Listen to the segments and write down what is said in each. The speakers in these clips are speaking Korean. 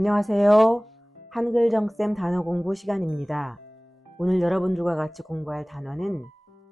안녕하세요. 한글정쌤 단어 공부 시간입니다. 오늘 여러분들과 같이 공부할 단어는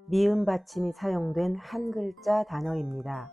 미음 받침이 사용된 한 글자 단어입니다.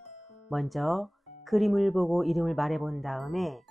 먼저 그림을 보고 이름을 말해 본 다음에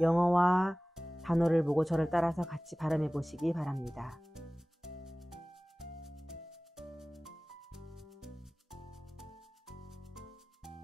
영어와 단어를 보고 저를 따라서 같이 발음해 보시기 바랍니다.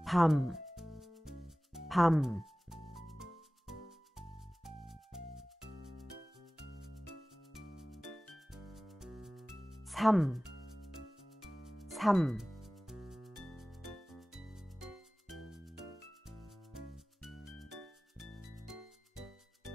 밤, 밤, 삼, 삼,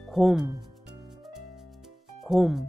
곰, 곰,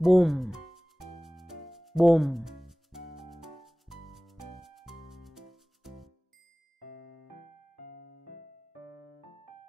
몸, 몸,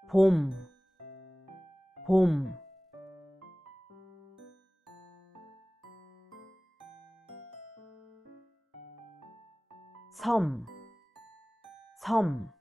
봄, 봄, 섬, 섬,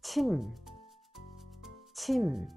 침, 침,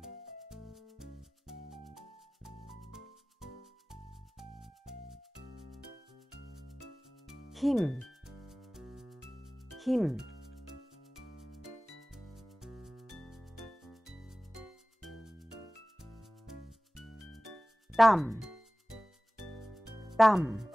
힘, 힘, 땀, 땀,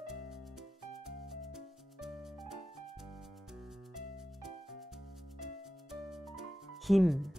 김,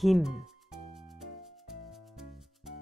김.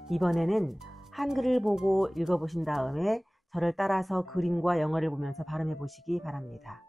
이번에는 한글을 보고 읽어보신 다음에 저를 따라서 그림과 영어를 보면서 발음해 보시기 바랍니다.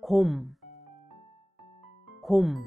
곰, 곰,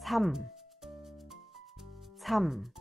삼, 삼,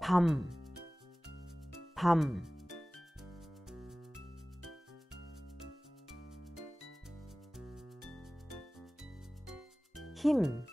밤, 밤, 힘,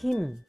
힘,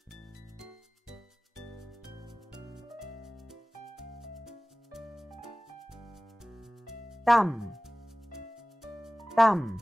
땀, 땀,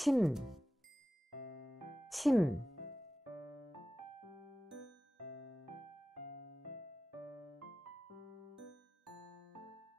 침, 침,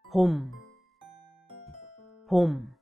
봄, 봄,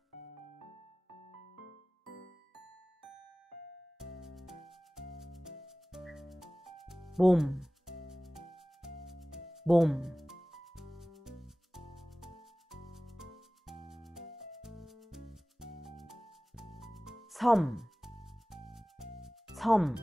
몸, 몸, 섬, 섬,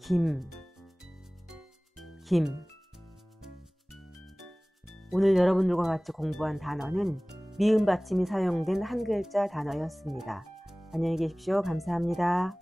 김, 김. 오늘 여러분들과 같이 공부한 단어는 미음 받침이 사용된 한 글자 단어였습니다. 안녕히 계십시오. 감사합니다.